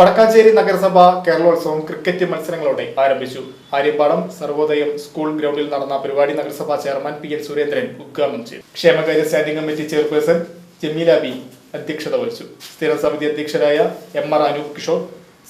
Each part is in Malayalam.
വടക്കാഞ്ചേരി നഗരസഭ കേരളോത്സവം ക്രിക്കറ്റ് മത്സരങ്ങളോടെ ആരംഭിച്ചു. ആര്യമ്പാടം സർവോദയം സ്കൂൾ ഗ്രൗണ്ടിൽ നടന്ന പരിപാടി നഗരസഭാ ചെയർമാൻ പി എൻ സുരേന്ദ്രൻ ഉദ്ഘാടനം ചെയ്തു. ക്ഷേമകാര്യ standing committee chairperson Jameela B അധ്യക്ഷത വഹിച്ചു. സ്ഥിര സമിതി അധ്യക്ഷരായ M R Anoop Kishore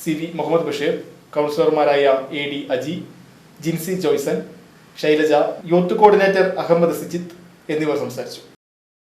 C V Muhammad Basheer കൗൺസിലർമാരായ A D Aji Jincy Joyson Shailaja youth coordinator Ahammed Sijith എന്നിവർ സംസാരിച്ചു.